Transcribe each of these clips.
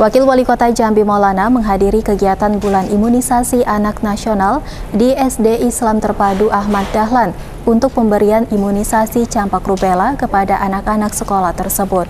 Wakil Wali Kota Jambi Maulana menghadiri kegiatan bulan imunisasi anak nasional di SD Islam Terpadu Ahmad Dahlan untuk pemberian imunisasi campak rubella kepada anak-anak sekolah tersebut.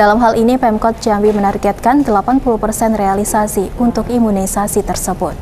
Dalam hal ini Pemkot Jambi menargetkan 80% realisasi untuk imunisasi tersebut.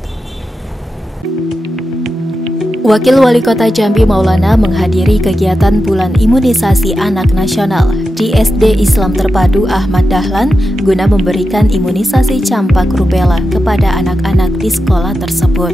Wakil Wali Kota Jambi Maulana menghadiri kegiatan bulan imunisasi anak nasional di SD Islam Terpadu Ahmad Dahlan guna memberikan imunisasi campak rubella kepada anak-anak di sekolah tersebut.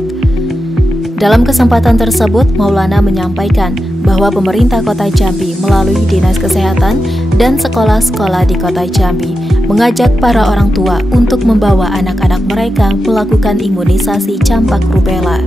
Dalam kesempatan tersebut, Maulana menyampaikan bahwa pemerintah Kota Jambi melalui Dinas Kesehatan dan sekolah-sekolah di Kota Jambi mengajak para orang tua untuk membawa anak-anak mereka melakukan imunisasi campak rubella.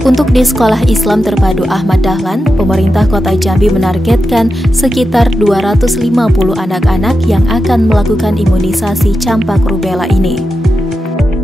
Untuk di Sekolah Islam Terpadu Ahmad Dahlan, pemerintah Kota Jambi menargetkan sekitar 250 anak-anak yang akan melakukan imunisasi campak rubella ini.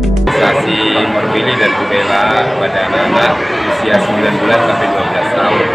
Imunisasi morbili dan rubella pada anak-anak usia 9 bulan sampai 12 tahun.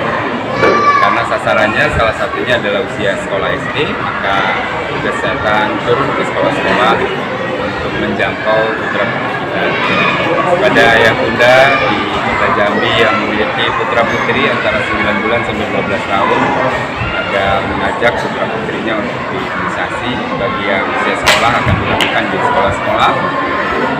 Karena sasarannya salah satunya adalah usia sekolah SD, maka kesehatan turun ke sekolah-sekolah untuk menjangkau beberapa kita. Pada yang bunda di Jambi yang memiliki putra putri antara 9 bulan sampai 12 tahun. Agar mengajak putra putrinya untuk diimunisasi bagi yang usia sekolah akan dilakukan di sekolah-sekolah.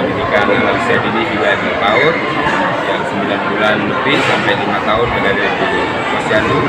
Pendidikan anak usia dini hingga di PAUD yang 9 bulan lebih sampai 5 tahun berada di posyandu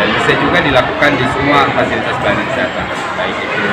dan bisa juga dilakukan di semua fasilitas pelayanan kesehatan baik itu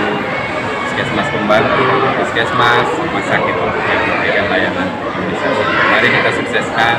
puskesmas pembantu, puskesmas, rumah sakit yang memberikan layanan imunisasi. Mari kita sukseskan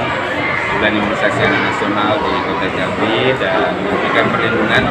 bulan imunisasi anak nasional di Kota Jambi dan memberikan perlindungan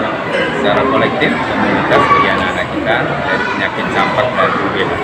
secara kolektif komunitas bagi anak-anak kita dari penyakit campak dan rubella.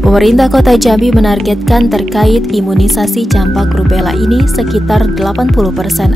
Pemerintah Kota Jambi menargetkan terkait imunisasi campak rubella ini sekitar 80%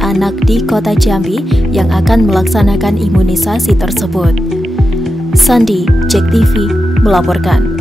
anak di Kota Jambi yang akan melaksanakan imunisasi tersebut. Sandi, Cek TV, melaporkan.